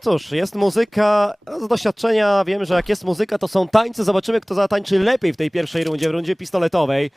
cóż, jest muzyka. no, Z doświadczenia wiem, że jak jest muzyka, to są tańce. Zobaczymy, kto zatańczy lepiej w tej pierwszej rundzie, w rundzie pistoletowej.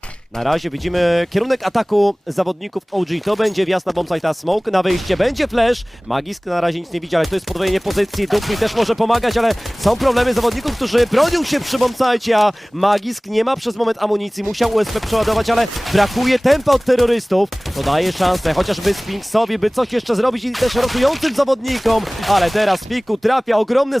Na razie widzimy kierunek ataku zawodników OG. To będzie wjazd na bombsite, a smoke na wyjście. Będzie flash. Magisk na razie nic nie widzi, ale to jest podwojenie pozycji. Dupli też może pomagać, ale są problemy zawodników, którzy bronią się przy bombsite, a Magisk nie ma przez moment amunicji. Musiał USP przeładować, ale brakuje tempa od terrorystów. To daje szansę, chociażby Spinksowi, by coś jeszcze zrobić i też rotującym zawodnikom. Ale teraz Piku trafia ogromne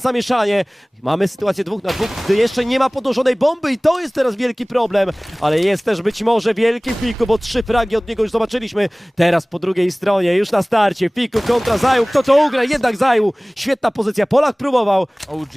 zamieszanie. Mamy sytuację dwóch na dwóch, gdy jeszcze nie ma podłożonej bomby i to jest teraz wielki problem. Ale jest też być może wielki Piku, bo trzy fragi od niego już zobaczyliśmy. Teraz po drugiej stronie, już na starcie. Piku kontra Zaju. Kto to ugra? Jednak Zaju. Świetna pozycja. Polak próbował. OG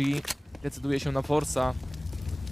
decyduje się na Forsa.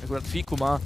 Akurat Fiku ma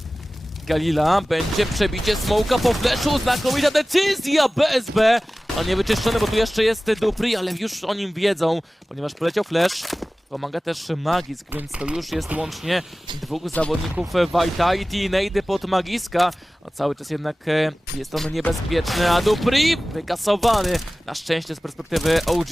Galila. Będzie przebicie smoka po flashu. Znakomita decyzja BSB. A nie wyczyszczony, bo tu jeszcze jest Dupri, ale już o nim wiedzą, ponieważ poleciał flash. Pomaga też Magisk, więc to już jest łącznie dwóch zawodników Vitality. Nejdy pod Magiska. A cały czas jednak e, jest on niebezpieczny, a Dupri wykasowany. Na szczęście z perspektywy OG,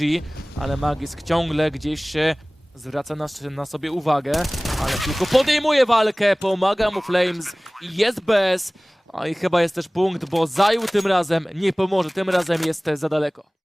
ale Magisk ciągle gdzieś się zwraca na, na sobie uwagę, ale tylko podejmuje walkę, pomaga mu Flames i jest bez. A i chyba jest też punkt, bo zajął tym razem, nie pomoże, tym razem jest za daleko.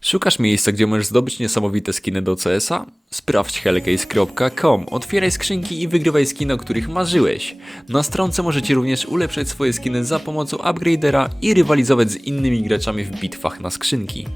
Szukasz miejsca, gdzie możesz zdobyć niesamowite skiny do CS-a? Sprawdź hellcase.com, otwieraj skrzynki i wygrywaj skiny, o których marzyłeś. Na stronce możecie również ulepszać swoje skiny za pomocą upgradera i rywalizować z innymi graczami w bitwach na skrzynki.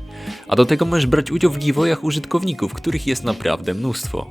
A do tego możesz brać udział w giveawayach użytkowników, których jest naprawdę mnóstwo.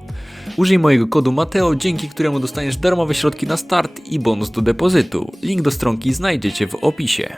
Użyj mojego kodu Mateo, dzięki któremu dostaniesz darmowe środki na start i bonus do depozytu. Link do stronki znajdziecie w opisie.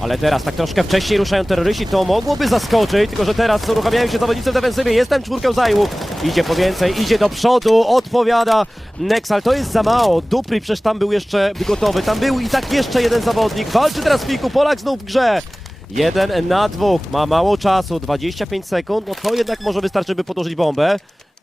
Ale teraz tak troszkę wcześniej ruszają terroryści, to mogłoby zaskoczyć, tylko że teraz uruchamiają się zawodnicy w defensywie, jestem czwórkę zajłu, idzie po więcej, idzie do przodu, odpowiada Nexal, to jest za mało, Dupri przecież tam był jeszcze gotowy, tam był i tak jeszcze jeden zawodnik, walczy teraz Piku, Polak znów w grze. Jeden na dwóch, ma mało czasu, 25 sekund, no to jednak może wystarczy, by podłożyć bombę.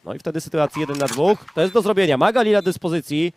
No i wtedy sytuacja jeden na dwóch, to jest do zrobienia, ma Galila dyspozycji,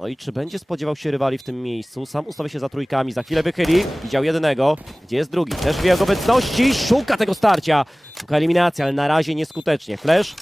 no i czy będzie spodziewał się rywali w tym miejscu? Sam ustawia się za trójkami, za chwilę wychyli. Widział jednego. Gdzie jest drugi? Też wie jego obecności. Szuka tego starcia. Szuka eliminacji, ale na razie nieskutecznie. Flash?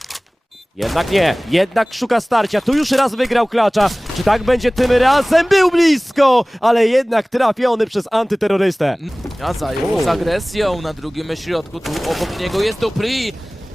Jednak nie. Jednak szuka starcia. Tu już raz wygrał klacza. Czy tak będzie tym razem? Był blisko, ale jednak trafiony przez antyterrorystę. A zajął z agresją na drugim środku, tu obok niego jest Dupri.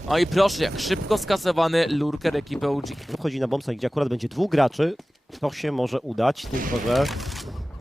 O i proszę, jak szybko skasowany lurker ekipy OG. Wchodzi na bombsite, gdzie akurat będzie dwóch graczy. To się może udać, tylko że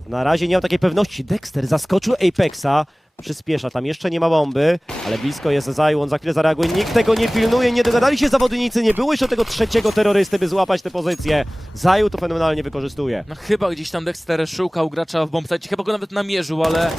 na razie nie mam takiej pewności. Dexter zaskoczył Apexa, przyspiesza, tam jeszcze nie ma bomby, ale blisko jest Zaju, on za chwilę zareaguje. Nikt tego nie pilnuje, nie dogadali się zawodnicy, nie było jeszcze tego trzeciego terrorysty, by złapać tę pozycję. Zaju to fenomenalnie wykorzystuje. No chyba gdzieś tam Dexter szukał gracza w bombsite, chyba go nawet namierzył, ale...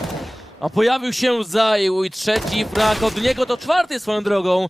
A pojawił się Zajął i trzeci frag od niego, to czwarty swoją drogą.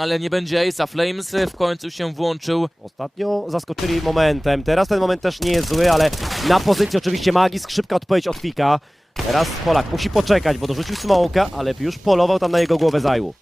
Ale nie będzie Ace'a, Flames w końcu się włączył. Ostatnio zaskoczyli momentem, teraz ten moment też nie jest zły, ale na pozycji oczywiście Magisk, szybka odpowiedź od Fika. Teraz Polak musi poczekać, bo dorzucił smoka, ale już polował tam na jego głowę Zaju.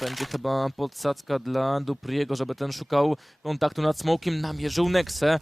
Będzie chyba podsadzka dla Dupriego, żeby ten szukał kontaktu nad smokiem, namierzył Nexę.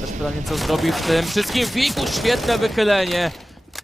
Też pytanie, co zrobi w tym wszystkim. Fiku, świetne wychylenie.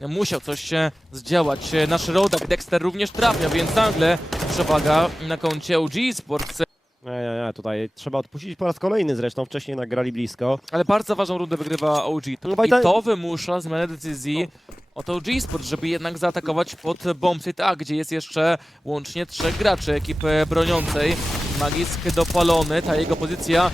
Musiał coś się zdziałać. Nasz rodak Dexter również trafia, więc nagle przewaga na koncie OG Sports. Nie, nie, nie, tutaj trzeba odpuścić po raz kolejny zresztą, wcześniej nagrali blisko. Ale bardzo ważną rundę wygrywa OG. No, I to wymusza zmianę decyzji od OG Sport, żeby jednak zaatakować pod bombsite A, gdzie jest jeszcze łącznie trzech graczy ekipy broniącej. Magisk dopalony, ta jego pozycja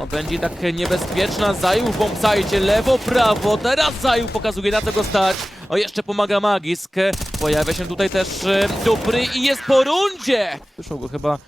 o, będzie tak niebezpieczna. Zajął w bombsite, lewo, prawo, teraz Zajął pokazuje na co go stać. O, jeszcze pomaga Magisk. Pojawia się tutaj też e, Dupry i jest po rundzie! Wyszło go chyba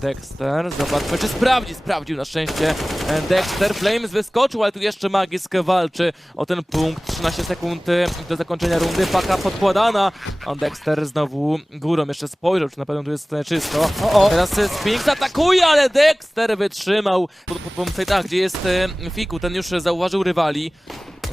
Dexter, zobaczmy czy sprawdzi, sprawdził na szczęście e, Dexter, Flames wyskoczył, ale tu jeszcze Magisk walczy o ten punkt, 13 sekund e, do zakończenia rundy, paka podkładana, a Dexter znowu górą jeszcze spojrzał, czy na pewno tu jest czysto. O, o. Teraz e, Spinks atakuje, ale Dexter wytrzymał pod, pod bombsite, gdzie jest Fiku, ten już zauważył rywali,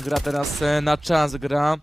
gra teraz na czas, gra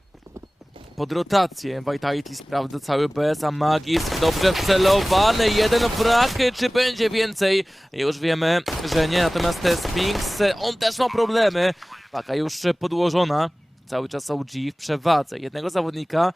pod rotację. Vitality sprawdza cały BS, a Magisk dobrze wcelowany. Jeden brak, czy będzie więcej? Już wiemy, że nie. Natomiast Spinks, on też ma problemy. Paka już podłożona. Cały czas OG w przewadze. Jednego zawodnika,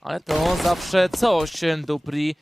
ale to zawsze coś. Dupri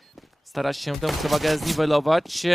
stara się tę przewagę zniwelować.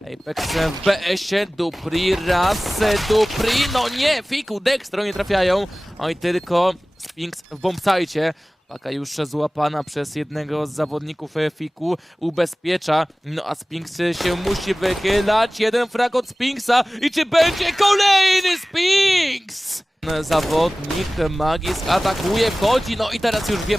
Apex w BS-ie, Dupri raz, Dupri, no nie, Fiku, Dextro nie trafiają. Oj, tylko Sphinx w bombsite. Paka już złapana przez jednego z zawodników Fiku, ubezpiecza, no a Sphinx się musi wychylać, jeden frag od Sphinxa i czy będzie kolejny Sphinx? Zawodnik Magis atakuje, wchodzi, no i teraz już wie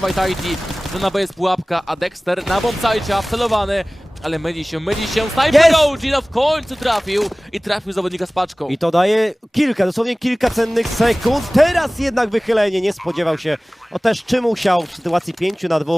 Vitality, że na B jest pułapka, a Dexter na bombsite wcelowany, ale myli się, myli się, Sniper Jest! OG no w końcu trafił i trafił zawodnika z paczką. I to daje kilka, dosłownie kilka cennych sekund. Teraz jednak wychylenie, nie spodziewał się. O też czy musiał w sytuacji 5 na 2.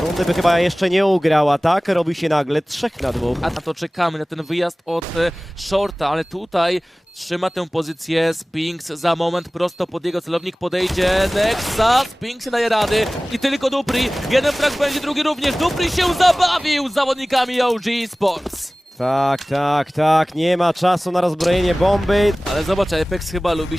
Rundy by chyba jeszcze nie ugrał, a tak robi się nagle 3 na 2. A to czekamy, na ten wyjazd od e, Shorta, ale tutaj trzyma tę pozycję Spinks. Za moment prosto pod jego celownik podejdzie Nexa. Spinks nie daje rady i tylko Dupri. Jeden frag będzie, drugi również. Dupri się zabawił z zawodnikami OG Sports. Tak, tak, tak, nie ma czasu na rozbrojenie bomby. Ale zobacz, Apex chyba lubi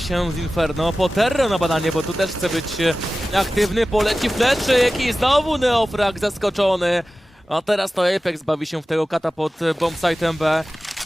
się z Inferno po na badanie, bo tu też chce być e, aktywny. Poleci fleczyk i znowu Neofrag zaskoczony. A teraz to Apex bawi się w tego kata pod e, bombsite'em B.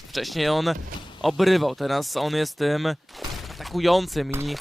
Wcześniej on obrywał, teraz on jest tym atakującym i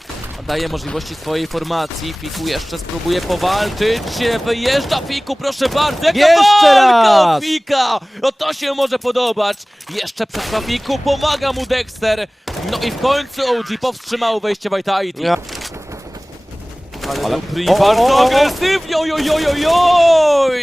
daje możliwości swojej formacji. Fiku jeszcze spróbuje powalczyć. Wyjeżdża Fiku, proszę bardzo. Jaka Jeszcze raz! Fika! No to się może podobać. Jeszcze przetrwa Fiku, pomaga mu Dexter. No i w końcu OG powstrzymało wejście Vitality. Ja- Ale, Ale- Dupri O, o, bardzo o, o. agresywnie, ojojojojoj!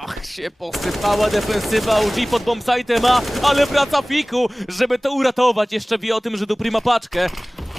Ach, się posypała defensywa OG pod bombsite'em, a, ale wraca Fiku, żeby to uratować. Jeszcze wie o tym, że Dupri ma paczkę.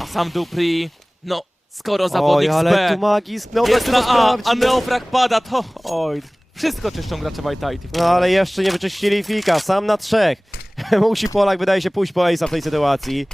A sam Dupri, no, skoro Oj, zawodnik z ale B tu magisk, no jest na A, a Neofrag pada, to oj, wszystko czyszczą gracze Vitality. No ale jeszcze nie wyczyścili Fika, sam na trzech. Musi Polak, wydaje się, pójść po Ace'a w tej sytuacji.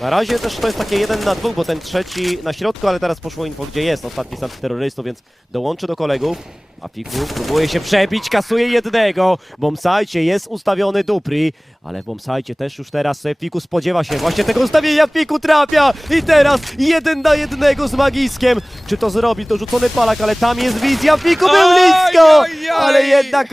Na razie też to jest takie jeden na dwóch, bo ten trzeci na środku, ale teraz poszło info, gdzie jest ostatni z antyterrorystów, więc dołączy do kolegów. A Fiku próbuje się przebić, kasuje jednego. W bombsajcie jest ustawiony Dupri, ale w bombsajcie też już teraz Fiku spodziewa się właśnie tego ustawienia. Fiku trafia i teraz jeden na jednego z Magiskiem. Czy to zrobi? Dorzucony Palak, ale tam jest wizja. Fiku był blisko, ale jednak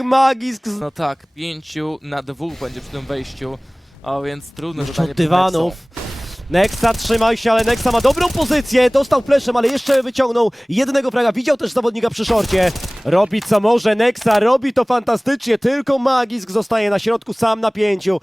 Magisk z No tak, pięciu na dwóch będzie przy tym wejściu, a więc Jeszcze zadanie od dywanów. Nexa trzymaj się, ale Nexa ma dobrą pozycję. Dostał fleszem, ale jeszcze wyciągnął jednego fraga. Widział też zawodnika przy szorcie. Robi co może. Nexa robi to fantastycznie. Tylko Magisk zostaje na środku sam na pięciu.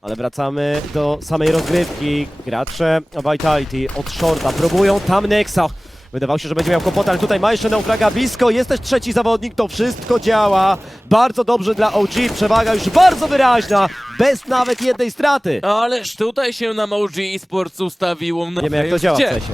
Ale wracamy do samej rozgrywki. Gracze Vitality od shorta próbują tam Nexa. Wydawało się, że będzie miał kłopot, ale tutaj ma jeszcze naufraga blisko. Jest też trzeci zawodnik, to wszystko działa. Bardzo dobrze dla OG, przewaga już bardzo wyraźna, bez nawet jednej straty. Ależ tutaj się nam OG Sports ustawiło. No Wiemy jak to działa w sensie.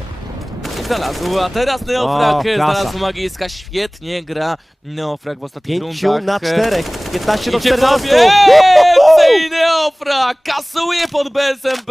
I znalazł, a teraz Neofrag O, klasa. znalazł Magiska, świetnie gra Neofrag w ostatnich Pięciu rundach. na czterech, 15 do Idzie 14. więcej Neofrag, kasuje pod BSMB.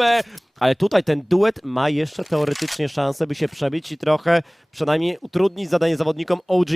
Ale tutaj ten duet ma jeszcze teoretycznie szansę, by się przebić i trochę przynajmniej utrudnić zadanie zawodnikom OG.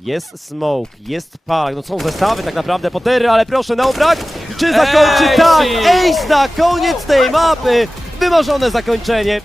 Jest Smoke, jest Park, no są zestawy tak naprawdę Potery, ale proszę Neobrak, czy zakończy? Ej, tak! Ace na koniec tej mapy, wymarzone zakończenie.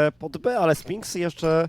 E, Pod B, ale Spinks jeszcze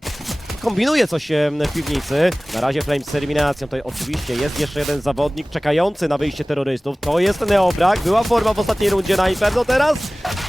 kombinuje coś w piwnicy. Na razie Flames z eliminacją. Tutaj oczywiście jest jeszcze jeden zawodnik czekający na wyjście terrorystów. To jest Neobrak. Była forma w ostatniej rundzie na Inferno. Teraz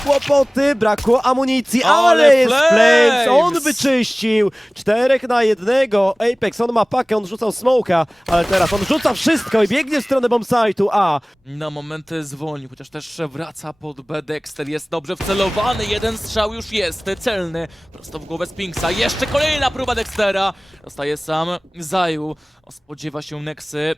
kłopoty, brakło amunicji, ale, Ale jest Flames! Flames. On wyczyścił. Czterech na jednego. Apex, on ma pakę, on rzucał smoka, ale teraz on rzuca wszystko i biegnie w stronę bombsite'u. A, Na momenty zwolnił, chociaż też wraca pod B. Dexter jest dobrze wcelowany, jeden strzał już jest celny, prosto w głowę Spinksa. Jeszcze kolejna próba Dextera. Zostaje sam Zaju. Spodziewa się Nexy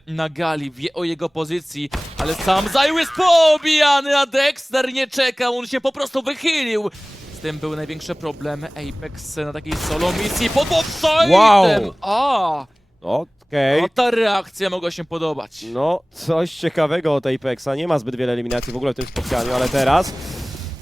na gali, wie o jego pozycji, ale sam Zaju jest pobijany, a Dexter nie czekał, on się po prostu wychylił. Z tym był największy problem Apex na takiej solo misji pod offside'em. Wow. A, okej. no ta reakcja mogła się podobać. No, coś ciekawego od Apexa. Nie ma zbyt wiele eliminacji w ogóle w tym spotkaniu, ale teraz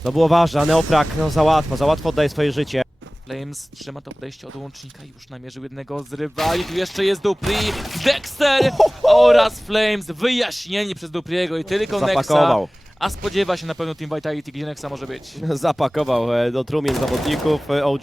to było ważne. a Neofrak, no za łatwo, za łatwo oddaje swoje życie. Flames trzyma to podejście od łącznika, już namierzył jednego z rywali, tu jeszcze jest Dupri, Dexter oraz Flames wyjaśnieni przez Dupriego i tylko Nexa, Zapakował. a spodziewa się na pewno Team Vitality, gdzie Nexa może być. Zapakował e, do trumien zawodników e, OG.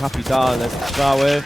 Kapitalne strzały.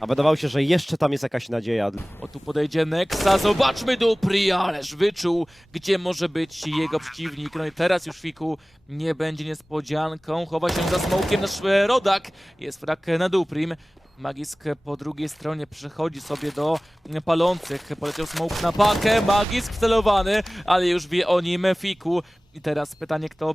A wydawało się, że jeszcze tam jest jakaś nadzieja. O, tu podejdzie Nexa, zobaczmy Dupri, ależ wyczuł, gdzie może być jego przeciwnik. No i teraz już Fiku nie będzie niespodzianką, chowa się za smokiem nasz e, rodak. Jest frak na Duprim. Magisk po drugiej stronie przechodzi sobie do palących. Poleciał smoke na pakę, Magisk wcelowany, ale już wie o nim Fiku. I teraz pytanie, kto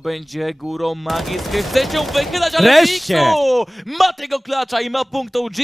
będzie górą Magisk. Chce się wychylać, ale Wreszcie! Fiku ma tego klacza i ma punkt OG.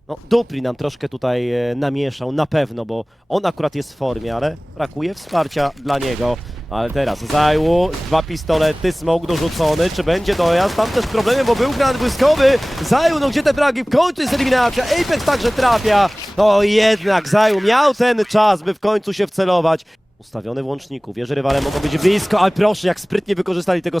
No, Dupri nam troszkę tutaj e, namieszał, na pewno, bo on akurat jest w formie, ale brakuje wsparcia dla niego. Ale teraz Zajłu, dwa pistolety, smoke dorzucony, czy będzie dojazd? Tam też problemy, bo był granat błyskowy. Zajłu, no gdzie te fragi? W końcu jest eliminacja, Apex także trafia. No jednak Zajłu miał ten czas, by w końcu się wcelować. Ustawiony w łączniku, wie, że rywale mogą być blisko, ale proszę, jak sprytnie wykorzystali tego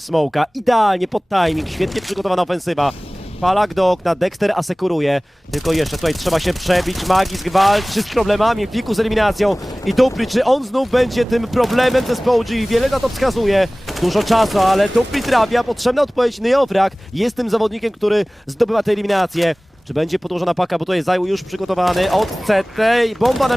smoka. Idealnie, pod timing, świetnie przygotowana ofensywa. Palak do okna, Dexter asekuruje. Tylko jeszcze tutaj trzeba się przebić. Magisk walczy z problemami, Fiku z eliminacją. I Dupri, czy on znów będzie tym problemem zespołu G? Wiele na to wskazuje. Dużo czasu, ale Dupri trafia. Potrzebna odpowiedź Neofrak. Jest tym zawodnikiem, który zdobywa tę eliminację. Czy będzie podłożona paka, bo tutaj Zaju już przygotowany od CT. Bomba na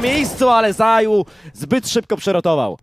miejscu, ale Zaju zbyt szybko przerotował.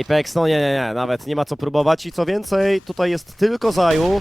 Apex, no nie, nie, nie, nawet nie ma co próbować i co więcej, tutaj jest tylko Zaju.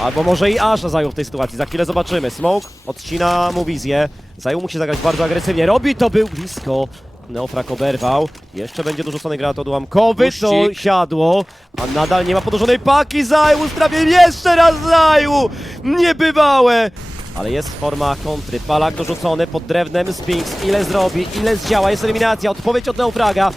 Albo może i Asha Zaju w tej sytuacji, za chwilę zobaczymy. Smoke odcina mu wizję. Zaju musi zagrać bardzo agresywnie. Robi to, był blisko. Neofrak oberwał. Jeszcze będzie dorzucony granat odłamkowy, to Puścik. siadło. A nadal nie ma podłożonej paki. Zaju strafię jeszcze raz Zaju! Niebywałe! Ale jest forma kontry. Palak dorzucony pod drewnem. Spinks ile zrobi, ile zdziała. Jest eliminacja. Odpowiedź od Neofraga.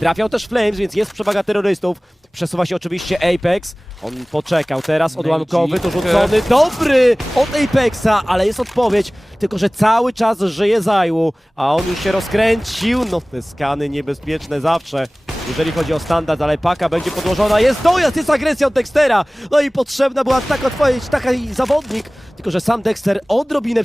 Trafiał też Flames, więc jest przewaga terrorystów. Przesuwa się oczywiście Apex. On poczekał teraz. Odłamkowy Nejdzik. dorzucony. Dobry od Apexa, ale jest odpowiedź. Tylko, że cały czas żyje Zaju, a on już się rozkręcił. No te skany niebezpieczne zawsze. Jeżeli chodzi o standard, ale paka będzie podłożona. Jest dojazd, jest agresja od Dextera. No i potrzebna była taka odpowiedź, taki zawodnik. Tylko, że sam Dexter odrobinę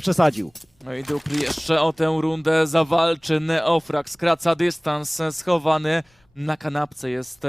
przesadził. No i Dupri jeszcze o tę rundę zawalczy. Neofrak skraca dystans, e, schowany na kanapce jest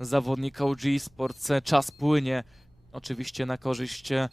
e, zawodnik OG Sports. Czas płynie. Oczywiście na korzyść e,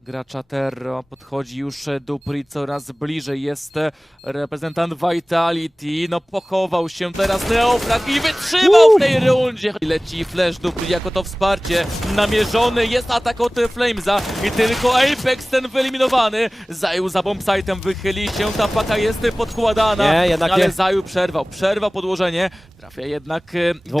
gracza Terro. Podchodzi już Dupri coraz bliżej. Jest reprezentant Vitality. No pochował się teraz Neofrak i wytrzymał w tej rundzie. Leci flash Dupri jako to wsparcie. Namierzony jest atak od Flamesa i tylko Apex ten wyeliminowany. Zajął za bombsite'em, wychyli się, ta paka jest podkładana. Nie, jednak ale nie. Zajął przerwał, przerwał podłożenie. Trafia jednak e, Dwóch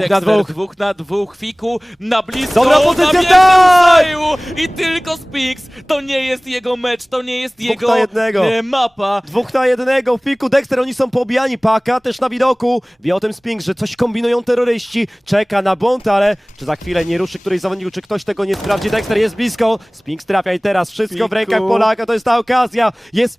Dexter, na dwóch. dwóch na dwóch, Fiku na blisko. Dobra pozycja, tak! Zaju I tylko Spix, to nie jest jego mecz, to nie jest Dwóch jego na jednego. e, mapa. Dwóch na jednego, w piku Dexter, oni są pobijani, Paka też na widoku. Wie o tym Spink, że coś kombinują terroryści, czeka na błąd, ale czy za chwilę nie ruszy któryś z zawodników, czy ktoś tego nie sprawdzi. Dexter jest blisko, Spinks trafia i teraz wszystko w Spiku. rękach Polaka, to jest ta okazja, jest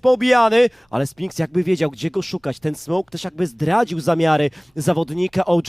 pobijany, ale Spinks jakby wiedział, gdzie go szukać. Ten smoke też jakby zdradził zamiary zawodnika OG.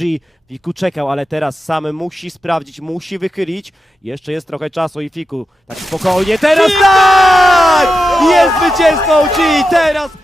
Fiku czekał, ale teraz sam musi sprawdzić, musi wychylić. Jeszcze jest trochę czasu i Fiku, tak spokojnie, teraz tak! Jest zwycięstwo OG, teraz